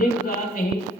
मुझे उतारा नहीं।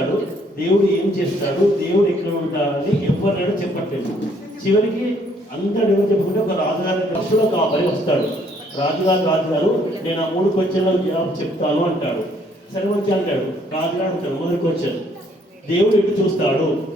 ఉంటాడు దేవుడు ఏం చేస్తాడు దేవుడు ఎక్కడ ఉంటాడని ఎవరైనా చెప్పట్లేదు. చివరికి అందరు ఎవరు చెప్పుకుంటే ఒక రాజుగారి దృష్టిలో ఒక అబ్బాయి వస్తాడు. రాజుగారు రాజుగారు నేను ఆ మూడు క్వశ్చన్లో జవాబు చెప్తాను అంటాడు. సరే వచ్చి అంటాడు. రాజుగారు అంటాడు మొదటి క్వశ్చన్. దేవుడు ఎటు చూస్తాడు?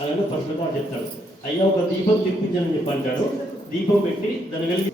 అలాగే ఫస్ట్ చెప్తాడు. అయ్యా ఒక దీపం తెప్పించని చెప్పి అంటాడు దీపం పెట్టి దాని వెలిగి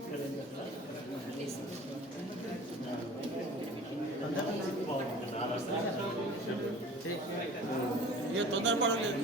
తొందరపడలేదు.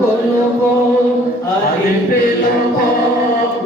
వెలుగొలుపో హరి పిలుపో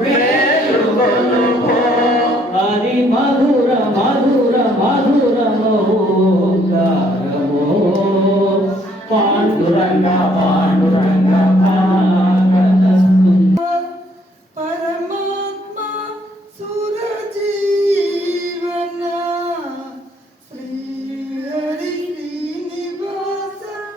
వెలుగొలుపో హరి మధుర మధుర మధుర మోగారమో పాండురంగ పాండురంగ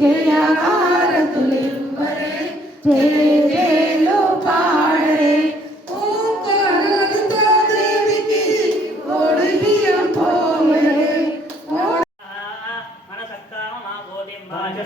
ಜಯಕಾರತುಲಿಂಬರೆ ಜಯ ಜಯಲೋ ಪಾಡೆ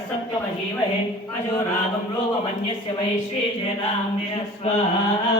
सप्तमजीमहे अजो रागं रोगमन्यस्य वैश्वीजनाम्य स्वाहा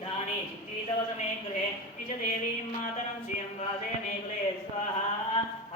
धाने चित्तितवसमे गृहे निज देवीं मातरं श्रियं वासे मे गृहे स्वाहा।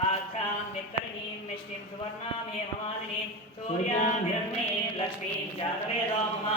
आख्याम्य करणीं मिष्टिं सुवर्णामे ममादिनीं सूर्याभिरग्नें लक्ष्मीं जातवेदो मम।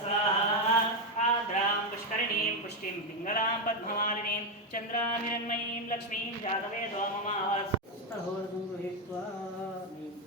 स्वाहा। आद्रां पुष्करिणीं पुष्टिं पिङ्गलां पद्ममालिनीं चन्द्राभिरन्मयीं लक्ष्मीं जातवेदो मम। स्वाहा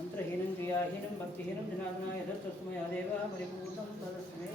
మంత్రహీనం క్రియాహీనం భక్తిహీనం జనార్దనాయ యథస్తమయ అదేవ పరిపూర్ణం తదస్మే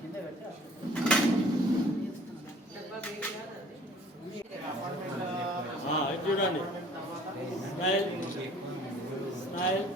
కింద చూడండి smile smile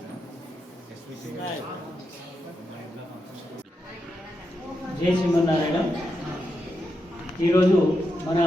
smile Jaya Simhanarayana ఈరోజు మన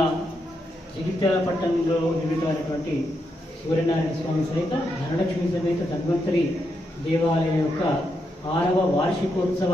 జగిత్యాల పట్టణంలో నిర్మితమైనటువంటి సూర్యనారాయణ స్వామి సహిత ధనలక్ష్మి సమేత ధన్వంతరి దేవాలయం యొక్క ఆరవ వార్షికోత్సవ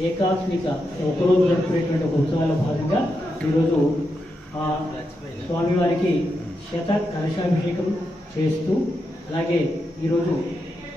ఏకాత్మిక ఒకరోజు జరుపుకునేటువంటి ఒక ఉత్సవాల భాగంగా ఈరోజు ఆ స్వామివారికి శత కలశాభిషేకం చేస్తూ అలాగే ఈరోజు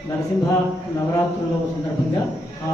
నరసింహ నవరాత్రుల సందర్భంగా ఆ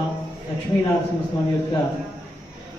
లక్ష్మీ నరసింహస్వామి యొక్క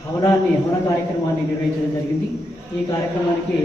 హవనాన్ని హవన కార్యక్రమాన్ని నిర్వహించడం జరిగింది. ఈ కార్యక్రమానికి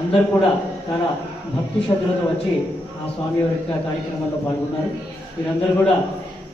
అందరూ కూడా చాలా భక్తి శ్రద్ధలతో వచ్చి ఆ స్వామి వారి యొక్క కార్యక్రమాల్లో పాల్గొన్నారు. వీరందరూ కూడా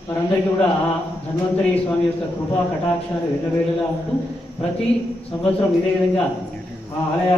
వారందరికీ కూడా ఆ ధన్వంతరి స్వామి యొక్క కృపా కటాక్షాలు ఎల్లవేళలా ఉంటూ ప్రతి సంవత్సరం ఇదే విధంగా ఆ ఆలయ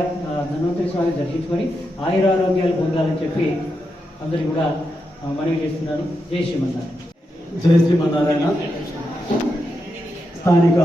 ధన్వంతరి స్వామిని దర్శించుకొని ఆయురారోగ్యాలు పొందాలని చెప్పి అందరికీ కూడా మనవి చేస్తున్నాను. జై శ్రీమన్నారాయణ. జై శ్రీమన్నారాయణ. స్థానిక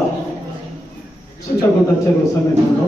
చింతకుంట చెరువు సమీపంలో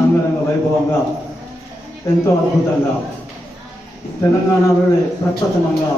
అంగరంగ వైభవంగా ఎంతో అద్భుతంగా తెలంగాణలోనే ప్రప్రథమంగా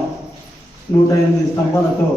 నూట ఎనిమిది స్తంభాలతో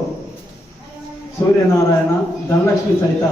సూర్యనారాయణ ధనలక్ష్మి సహిత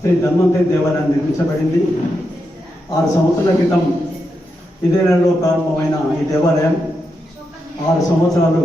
శ్రీ ధన్వంతరి దేవాలయం నిర్మించబడింది. ఆరు సంవత్సరాల క్రితం ఇదే నెలలో ప్రారంభమైన ఈ దేవాలయం ఆరు సంవత్సరాలు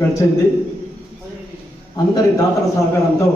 గడిచింది. అందరి దాతల సహకారంతో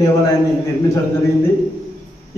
దేవాలయాన్ని నిర్మించడం జరిగింది.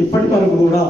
ఇప్పటి వరకు కూడా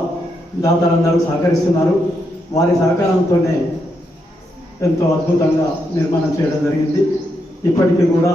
దాతలందరూ సహకరిస్తున్నారు. వారి సహకారంతోనే ఎంతో అద్భుతంగా నిర్మాణం చేయడం జరిగింది. ఇప్పటికీ కూడా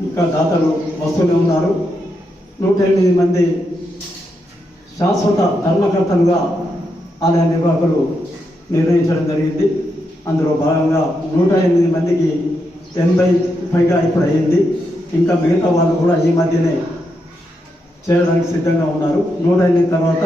ఇంకా దాతలు వస్తూనే ఉన్నారు. నూట ఎనిమిది మంది శాశ్వత ధర్మకర్తలుగా ఆలయ నిర్వాహకులు నిర్ణయించడం జరిగింది. అందులో భాగంగా నూట ఎనిమిది మందికి ఎనభై పైగా ఇప్పుడు అయ్యింది ఇంకా మిగతా వాళ్ళు కూడా ఈ మధ్యనే చేయడానికి సిద్ధంగా ఉన్నారు. నూట ఎనిమిది తర్వాత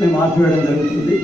మేము ఆపివేయడం జరుగుతుంది.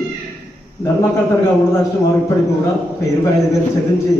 ధర్మకర్తలుగా ఉండదర్శనం వారు ఇప్పటికి కూడా ఒక ఇరవై ఐదు వేలు చెల్లించి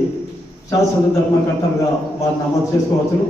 శాశ్వత ధర్మకర్తలుగా వారు నమోదు చేసుకోవచ్చును.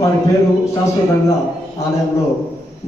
వారి పేరు శాశ్వతంగా ఆలయంలో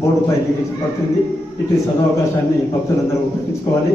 బోర్డుపై లిఖించబడుతుంది ఇటు సదవకాశాన్ని భక్తులందరూ ఉపయోగించుకోవాలి.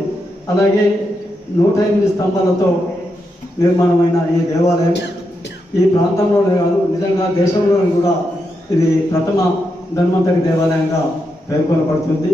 అలాగే నూట ఎనిమిది స్తంభాలతో నిర్మాణమైన ఈ దేవాలయం ఈ ప్రాంతంలోనే కాదు నిజంగా దేశంలోనే కూడా ఇది ప్రథమ ధన్వంతరి దేవాలయంగా పేర్కొనబడుతుంది.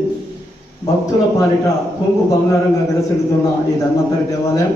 భక్తుల పాలిట కొంగు బంగారంగా విలసిల్లుతున్న ఈ ధన్వంతరి దేవాలయం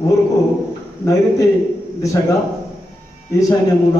ఊరుకు నైరుతి దిశగా ఈశాన్యముల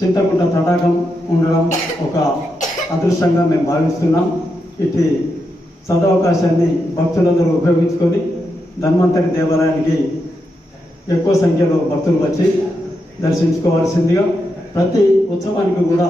చింతకుంట తటాకం ఉండడం ఒక అదృష్టంగా మేము భావిస్తున్నాం. ఇటు సదవకాశాన్ని భక్తులందరూ ఉపయోగించుకొని ధన్వంతరి దేవాలయానికి ఎక్కువ సంఖ్యలో భక్తులు వచ్చి దర్శించుకోవాల్సిందిగా ప్రతి ఉత్సవానికి కూడా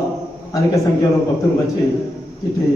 అధిక సంఖ్యలో భక్తులు వచ్చి ఇటు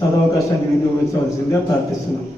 సదవకాశాన్ని వినియోగించవలసిందిగా ప్రార్థిస్తున్నాం.